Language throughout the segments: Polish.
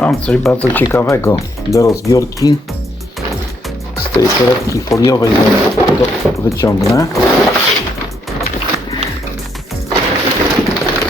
Mam coś bardzo ciekawego do rozbiórki. Z tej torebki foliowej to wyciągnę.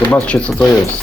Zobaczcie co to jest.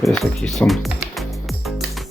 To jest jakieś są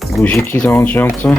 guziki załączające.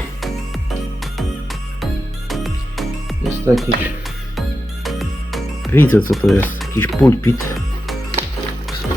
Jest to jakiś... Widzę co to jest. Jakiś pulpit.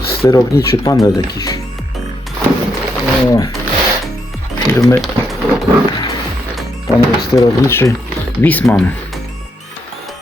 Sterowniczy panel jakiś. Firmy panel sterowniczy Wisman.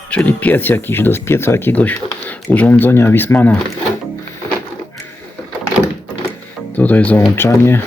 Czyli piec jakiś do pieca jakiegoś urządzenia Wismana. Tutaj załączanie.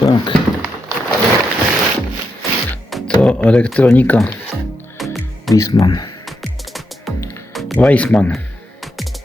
Tak. To elektronika Wisman. Weissman.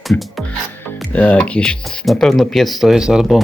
Jakiś, na pewno piec to jest albo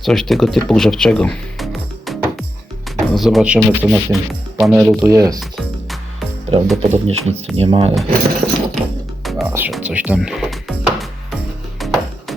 coś tego typu grzewczego. Zobaczymy co na tym panelu tu jest. Prawdopodobnie nic tu nie ma, ale a, coś tam.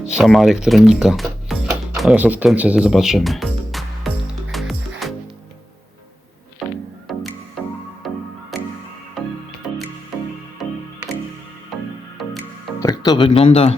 Sama elektronika. Teraz odkręcę i zobaczymy. Tak to wygląda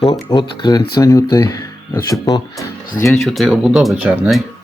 po odkręceniu tej, znaczy po zdjęciu tej obudowy czarnej.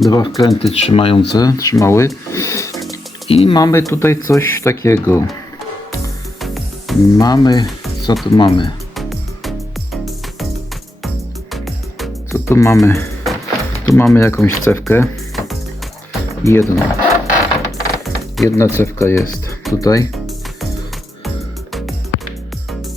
Dwa wkręty trzymające, trzymały. I mamy tutaj coś takiego. Mamy, co tu mamy? Co tu mamy? Tu mamy jakąś cewkę. Jedną. Jedna cewka jest tutaj.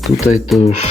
Tutaj to już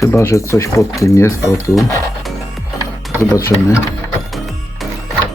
chyba, że coś pod tym jest. O tu. Zobaczymy.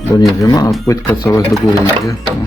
Bo nie wiem, a płytka cała do góry idzie. No.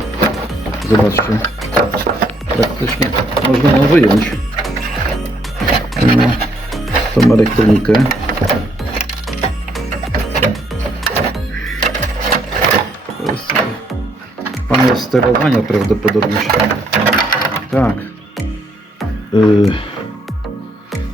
Zobaczcie. Praktycznie można ją wyjąć. No, tą elektronikę. To jest panel sterowania prawdopodobnie. Tak. Yy,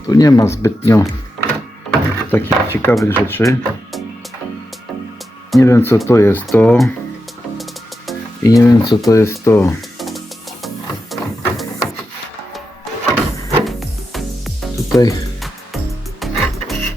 tu nie ma zbytnio takich ciekawych rzeczy. Nie wiem co to jest to. I nie wiem co to jest to. Tutaj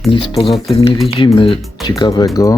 nic poza tym nie widzimy ciekawego.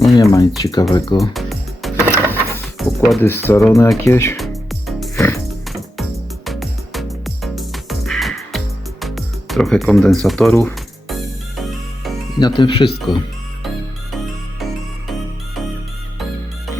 No nie ma nic ciekawego. Układy scalone jakieś. Trochę kondensatorów. Na tym wszystko.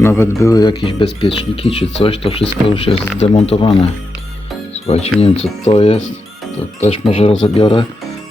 Nawet były jakieś bezpieczniki czy coś, to wszystko już jest zdemontowane. Słuchajcie, nie wiem co to jest. To też może rozebiorę.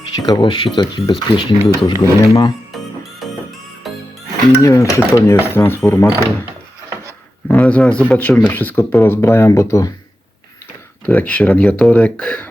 Z ciekawości taki bezpiecznik był, to już go nie ma. I nie wiem czy to nie jest transformator. No ale zaraz zobaczymy. Wszystko porozbrajam, bo to, to jakiś radiatorek.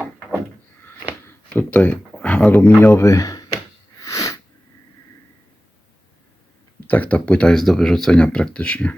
Tutaj aluminiowy. Tak ta płyta jest do wyrzucenia praktycznie.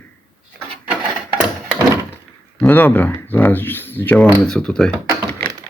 No dobra, zaraz działamy co tutaj.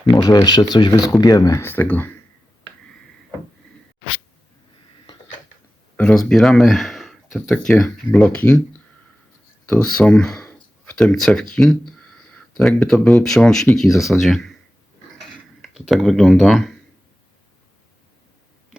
Może jeszcze coś wyskubiemy z tego. Rozbieramy te takie bloki. Tu są w tym cewki. To jakby to były przełączniki w zasadzie. To tak wygląda.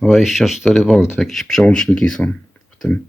24V, jakieś przełączniki są w tym.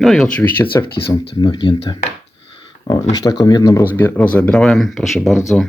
No i oczywiście cewki są w tym nawinięte. O, już taką jedną rozebrałem. Proszę bardzo.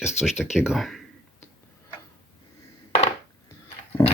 Jest coś takiego. O,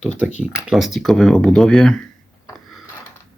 tu w takiej plastikowym obudowie.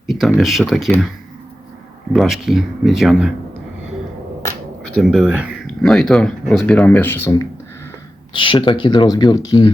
I tam jeszcze takie blaszki miedziane w tym były. No i to rozbieram. Jeszcze są trzy takie do rozbiórki.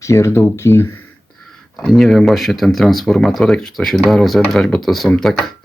Pierdółki. Nie wiem właśnie ten transformatorek, czy to się da rozebrać, bo to są tak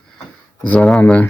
zarane.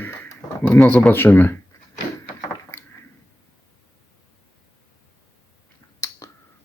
No zobaczymy.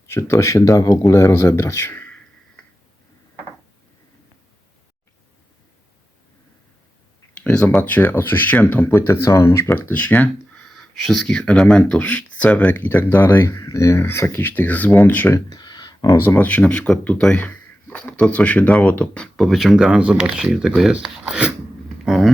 Czy to się da w ogóle rozebrać. zobaczcie, oczyściłem tą płytę całą już praktycznie. Wszystkich elementów, cewek i tak dalej, y, z jakichś tych złączy. O, zobaczcie na przykład tutaj to, co się dało, to powyciągałem. Zobaczcie, ile tego jest. O,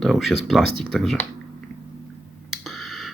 to już jest plastik, także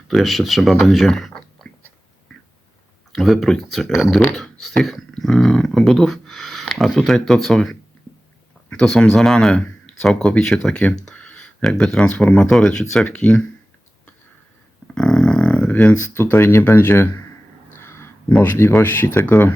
tu jeszcze trzeba będzie wypróć e, drut z tych e, obudów. A tutaj to, co to są zalane całkowicie takie jakby transformatory czy cewki. E, Więc tutaj nie będzie możliwości tego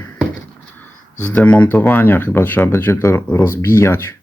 zdemontowania. Chyba trzeba będzie to rozbijać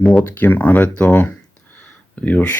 młotkiem, ale to już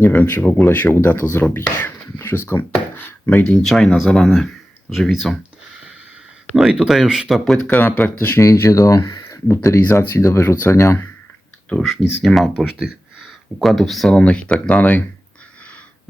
nie wiem, czy w ogóle się uda to zrobić. Wszystko made in China, zalane żywicą. No i tutaj już ta płytka praktycznie idzie do utylizacji, do wyrzucenia. Tu już nic nie ma oprócz tych układów scalonych i tak dalej.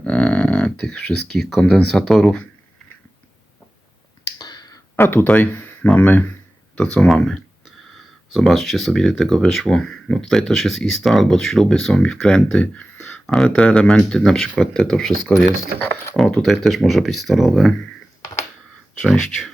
E, tych wszystkich kondensatorów. A tutaj mamy to, co mamy. Zobaczcie sobie, ile tego wyszło. No tutaj też jest i stal, bo śruby są i wkręty, ale te elementy, na przykład te, to wszystko jest. O, tutaj też może być stalowe. Część.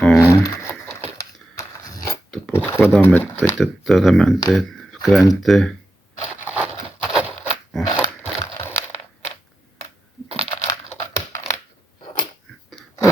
O. To podkładamy tutaj te, te elementy, wkręty. O.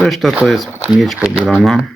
reszta to jest miedź pobielana.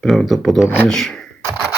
Prawdopodobnież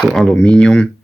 tu aluminium.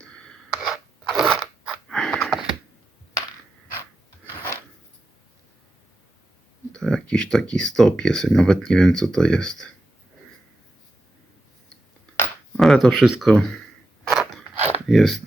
To jakiś taki stop jest, nawet nie wiem co to jest. Ale to wszystko jest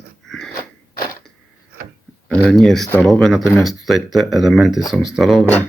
e, nie jest stalowe, natomiast tutaj te elementy są stalowe.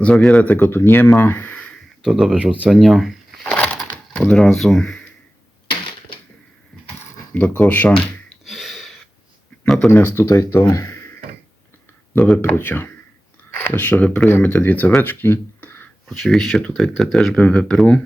Za wiele tego tu nie ma. To do wyrzucenia od razu do kosza. Natomiast tutaj to do wyprucia. Jeszcze wyprujemy te dwie ceweczki. Oczywiście tutaj te też bym wypruł.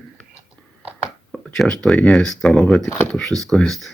Chociaż to nie jest stalowe, tylko to wszystko jest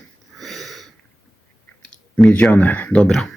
miedziane. Dobra.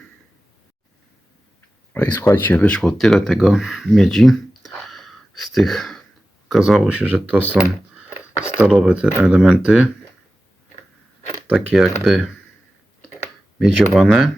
I słuchajcie, wyszło tyle tego miedzi. Z tych okazało się, że to są stalowe te elementy. Takie jakby miedziowane.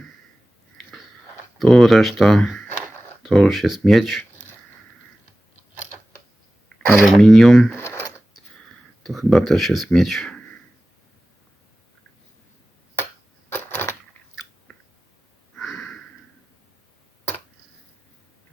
Tu reszta to już jest miedź. Aluminium. To chyba też jest miedź.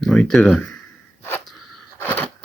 No i tyle.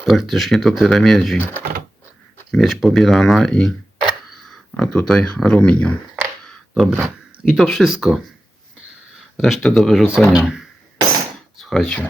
Praktycznie to tyle miedzi. Miedź pobielana i a tutaj aluminium. Dobra. I to wszystko. Resztę do wyrzucenia. Słuchajcie.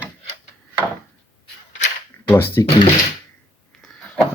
Plastiki,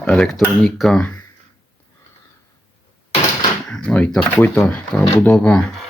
elektronika. No i ta płyta, ta obudowa.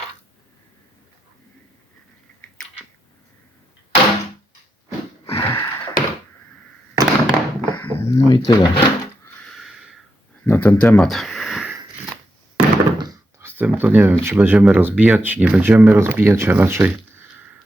No i tyle na ten temat. Z tym to nie wiem, czy będziemy rozbijać, czy nie będziemy rozbijać, a raczej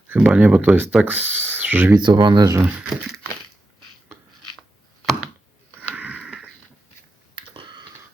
chyba nie, bo to jest tak zżwicowane, że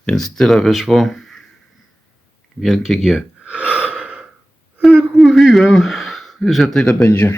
więc tyle wyszło. Wielkie G. Jak mówiłem, że tyle będzie.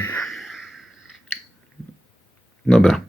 Dobra.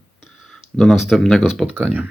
Do następnego spotkania.